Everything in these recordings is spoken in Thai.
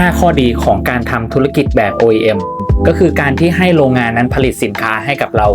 5 ข้อดีของการทำธุรกิจแบบ OEM ก็คือการที่ให้โรงงานนั้นผลิตสินค้าให้กับเรา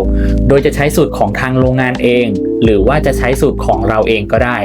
โดยจะใช้สูตรของทางโรงงานเอง หรือว่าจะใช้สูตรของเราเองก็ได้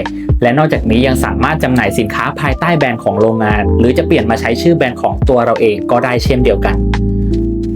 และนอกจากนี้ยังสามารถจำหน่ายสินค้าภายใต้แบรนด์ของโรงงาน หรือจะเปลี่ยนมาใช้ชื่อแบรนด์ของตัวเราเองก็ได้เช่นเดียวกัน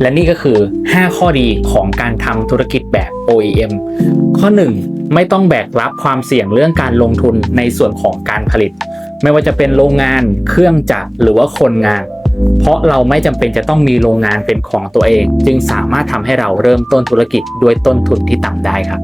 และนี่ก็คือ 5 ข้อดีของการทำธุรกิจแบบ OEM ข้อ 1 ไม่ต้องแบกรับความเสี่ยงเรื่องการลงทุนในส่วนของการผลิต ไม่ว่าจะเป็นโรงงานเครื่องจักรหรือว่าคนงาน เพราะเราไม่จำเป็นจะต้องมีโรงงานเป็นของตัวเอง จึงสามารถทำให้เราเริ่มต้นธุรกิจด้วยต้นทุนที่ต่ำได้ครับ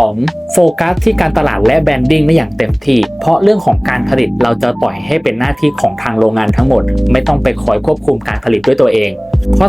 2. โฟกัสที่การตลาดและแบรนดิ้งได้อย่างเต็มที่ เพราะเรื่องของการผลิตเราจะปล่อยให้เป็นหน้าที่ของทางโรงงานทั้งหมด ไม่ต้องไปคอยควบคุมการผลิตด้วยตัวเอง ข้อ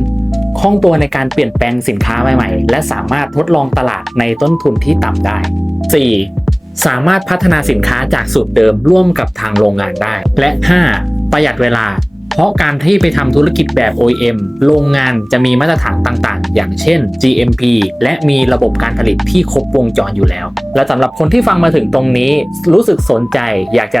3. คล่องตัวในการเปลี่ยนแปลงสินค้าใหม่ ๆ และสามารถทดลองตลาดในต้นทุนที่ต่ำได้ 4. สามารถพัฒนาสินค้าจากสูตรเดิมร่วมกับทางโรงงานได้ และ 5. ประหยัดเวลา เพราะการที่ไปทำธุรกิจแบบ OEM โรงงานจะมีมาตรฐานต่างๆ อย่างเช่น GMP และมีระบบการผลิตที่ครบวงจรอยู่แล้ว และสำหรับคนที่ฟังมาถึงตรงนี้ รู้สึกสนใจอยากจะ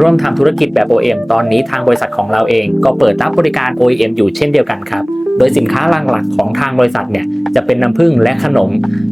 ร่วมทำธุรกิจแบบ OEM ตอนนี้ทางบริษัทของเราเอง ก็เปิดรับบริการ OEM อยู่เช่นเดียวกันครับ โดยสินค้าหลักๆของทางบริษัทเนี่ยจะเป็นน้ำผึ้งและขนม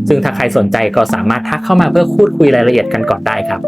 ซึ่งถ้าใครสนใจก็สามารถทักเข้ามาเพื่อพูดคุยรายละเอียดกันก่อนได้ครับ